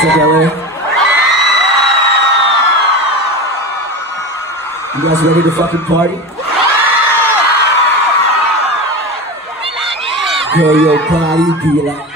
together. You guys ready to fucking party? Girl, your body be like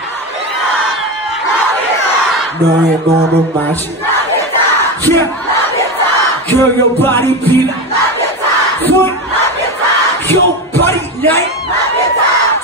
No mama machi Yeah. Girl, your body be like Foot. Your body like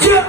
Yeah.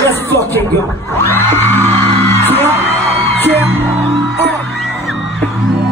Let's fucking go. Yeah uh.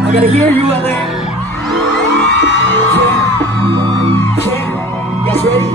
I gotta hear you out there Yeah Yeah You guys ready?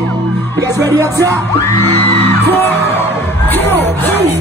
You guys ready up top? Four, two, three.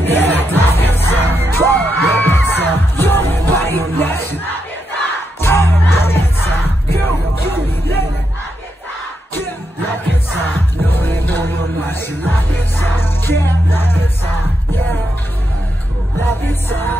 Your body like Love inside,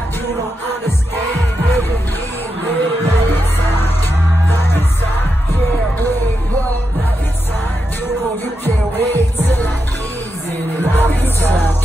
know you can't wait till I ease in it. Love you suck,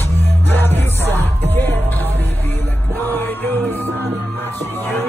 love you suck, yeah. Only be like, no, I knew you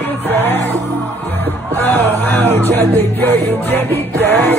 were back. Oh, oh, tried the girl, you get me back.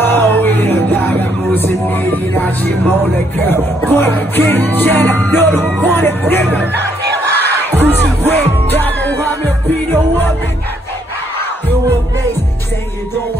Oh, we don't die, I'm losing me, now she more the girl. Boy, I'm kidding, Jenna, no, the one that never. Pussy wet, I know I'm your Peter Woman. You amazing, say you don't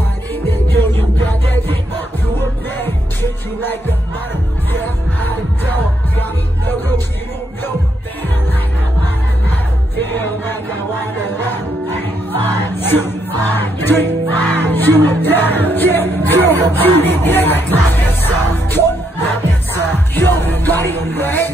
you like a model. Tell how to go. Got me no rules, you won't know. Feel like I want a. Feel like I want a lot. Three, five, two, five, three, five, two. Yeah, girl, you need to love yourself. Love yourself. Yo, got it right.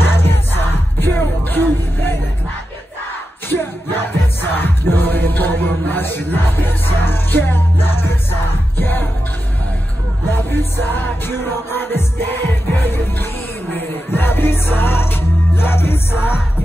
Love yourself. Girl, you need to yeah, love yourself. No, you're going to yeah? it up. Love yeah? Yeah, love yourself talk, you don't understand, girl, you need me. Love you talk, love you talk.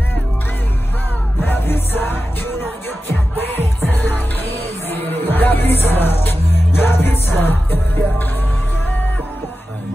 Love you talk, you know you can't wait till I'm easy. Love you talk, love you talk.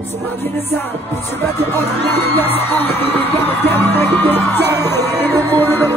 So I'm in the top, bitch, you're back in all the night, that's all. You're gonna get me, make it get tired. In the morning,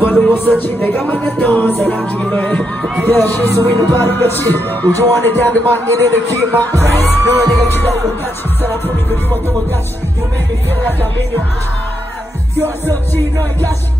오빠도 없었지. 내가 만났던 사람 중에 너의 그대의 실수 있는 바람같이 우주 안에 담겨만 얘네들 keep my praise 널 내가 기다린 것 같이. 사랑품이 그리웠던 것 같이. You make me feel like I'm in your eyes so cheap 너의 가시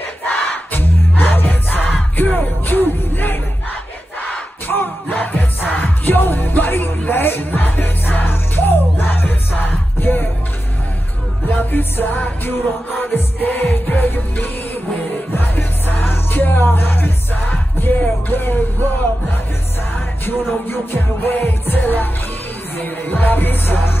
inside, you don't understand, girl, you mean when it's love inside, yeah, love inside, yeah, word up, love inside, you know you can't wait till I ease it, love inside.